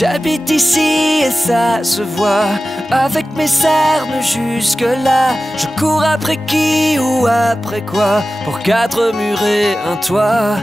J'habite ici et ça se voit. Avec mes cernes jusque là Je cours après qui ou après quoi Pour quatre murs et un toit.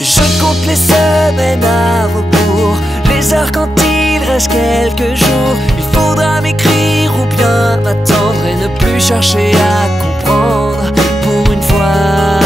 Je compte les semaines à rebours Les heures quand il reste quelques jours. Il faudra m'écrire ou bien m'attendre Et ne plus chercher à comprendre Pour une fois.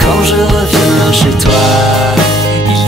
Quand je reviens chez toi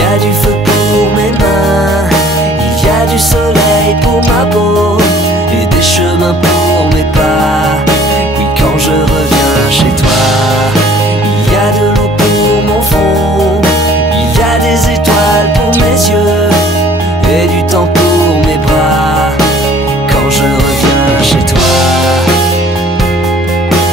y a du feu pour mes mains, il y a du soleil pour ma peau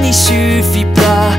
n'y suffit pas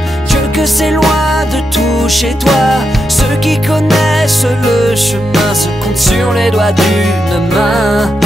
c'est loin de tout chez toi. Ceux qui connaissent le chemin se comptent sur les doigts d'une main.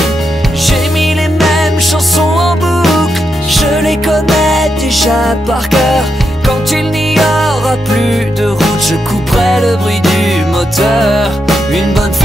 J'ai mis les mêmes chansons en boucle, je les connais déjà par cœur. Quand il n'y aura plus de route, je couperai le bruit du moteur une bonne fois.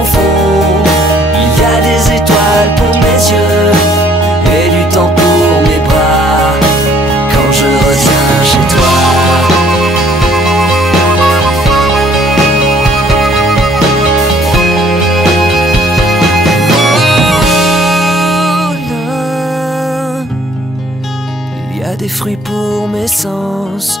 Des fruits pour mes sens,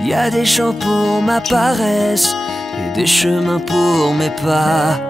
il y a des champs pour ma paresse et des chemins pour mes pas.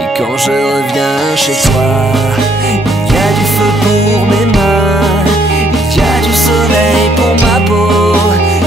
Et quand je reviens chez toi, il y a du feu pour mes mains, il y a du soleil pour ma peau,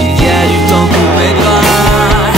il y a du temps pour mes bras.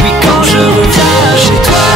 Puis quand je reviens chez toi,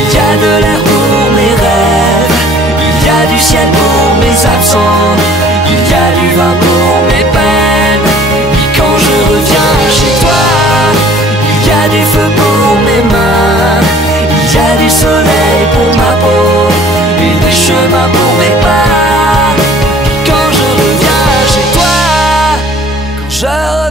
il y a de l'air pour mes rêves, il y a du ciel pour mes absents,